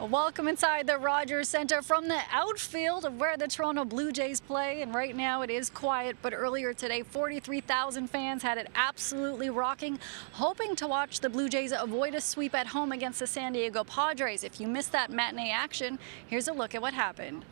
Welcome inside the Rogers Center from the outfield of where the Toronto Blue Jays play. And right now it is quiet, but earlier today, 43,000 fans had it absolutely rocking, hoping to watch the Blue Jays avoid a sweep at home against the San Diego Padres. If you missed that matinee action, here's a look at what happened.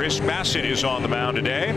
Chris Bassitt is on the mound today,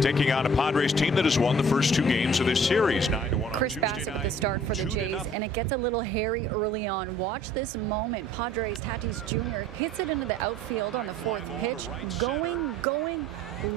taking on a Padres team that has won the first two games of this series. 9 to 1 Chris Bassitt with the start for the Jays, and it gets a little hairy early on. Watch this moment. Padres Tatis Jr. hits it into the outfield on the fourth pitch. Going, going.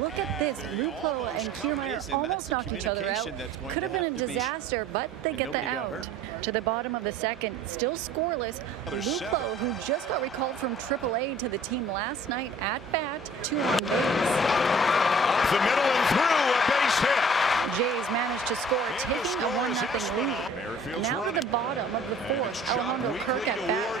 Look at this. Luplow and Kiermaier almost knocked each other out. Could have been a disaster, but they get the out. To the bottom of the second, still scoreless. Luplow, who just got recalled from AAA to the team last night at bat, two on base. Up the middle and through, a base hit. Jays managed to score, taking a 1-0 lead. Now to the bottom of the fourth, Alejandro Kirk at bat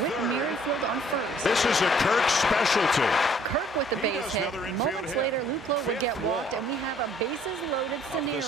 with Merrifield on first. This is a Kirk specialty. Kirk with the base hit. Moments later, Luplow would get walked, and we have a bases-loaded scenario.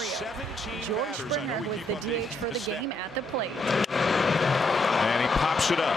George Springer with the DH for the game at the plate. And he pops it up.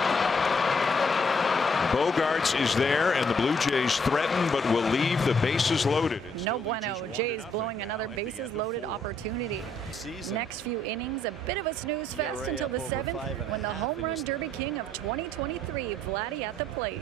Bogaerts is there, and the Blue Jays threaten, but will leave the bases loaded. No bueno. Jays blowing another bases loaded opportunity. Next few innings, a bit of a snooze fest until the seventh, when the home run derby king of 2023, Vladdy at the plate.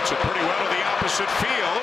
Hits it pretty well to the opposite field,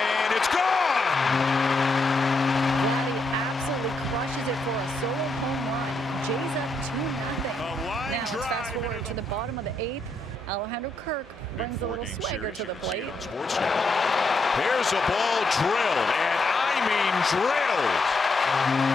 and it's gone. Vladdy absolutely crushes it for a solo home run. Jays up 2 0 Now fast forward to the bottom of the eighth. Alejandro Kirk brings a little swagger to the plate. Here's a ball drilled, and I mean drilled.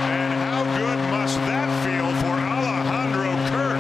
And how good must that feel for Alejandro Kirk?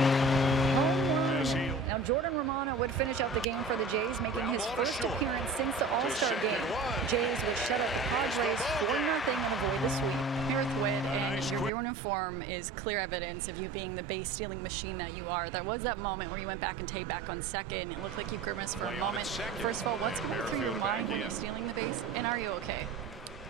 Home As run. he- Now Jordan Romano would finish out the game for the Jays, making his first appearance since the All-Star game. Jays would shut out the Padres 4 0 and avoid the sweep. Here with Whit, and nice your quick- uniform is clear evidence of you being the base stealing machine that you are. There was that moment where you went back and tagged back on second. It looked like you grimaced for a Play on at moment. First of all, what's going through your mind when you're stealing the base? And are you okay?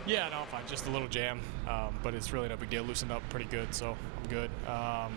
Yeah, no, I'm fine. Just a little jam, um, but it's really no big deal. Loosened up pretty good, so I'm good. Um,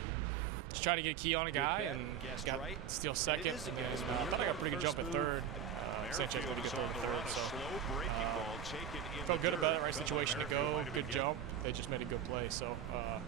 just trying to get a key on a guy and got steal second. And uh, I thought I got a pretty good jump at third. Uh, Sanchez really good throw at third, so uh, felt good about it. Right situation to go. Good jump. They just made a good play. So uh,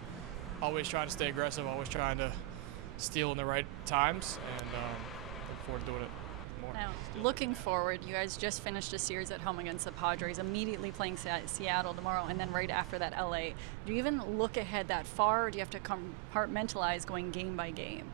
always trying to stay aggressive. Always trying to steal in the right times, and um, look forward to doing it more. Now, looking forward, you guys just finished a series at home against the Padres, immediately playing Seattle tomorrow, and then right after that, LA. Do you even look ahead that far, or do you have to compartmentalize going game by game?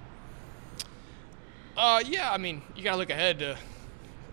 Uh, yeah, I mean, you gotta look ahead to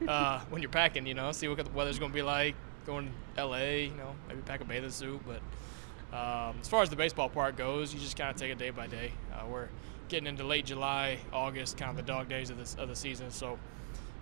uh, when you're packing, you know, see what the weather's gonna be like. Going to LA, you know, maybe pack a bathing suit. But um, as far as the baseball part goes, you just kind of take it day by day. Uh, we're getting into late July, August, kind of the dog days of this of the season. So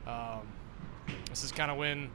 um, this is kind of when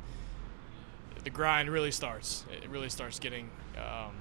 the grind really starts. It really starts getting um,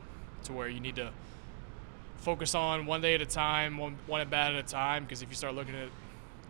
to where you need to focus on one day at a time, one one at bat at a time. Because if you start looking at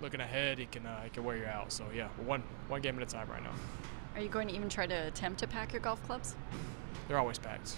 looking ahead, it can uh, it can wear you out. So yeah, one one game at a time right now. Are you going to even try to attempt to pack your golf clubs? They're always packed.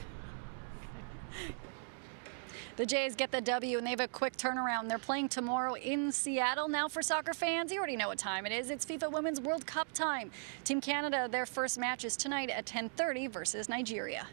The Jays get the W and they have a quick turnaround. They're playing tomorrow in Seattle. Now, for soccer fans, you already know what time it is. It's FIFA Women's World Cup time. Team Canada, their first match is tonight at 10:30 versus Nigeria.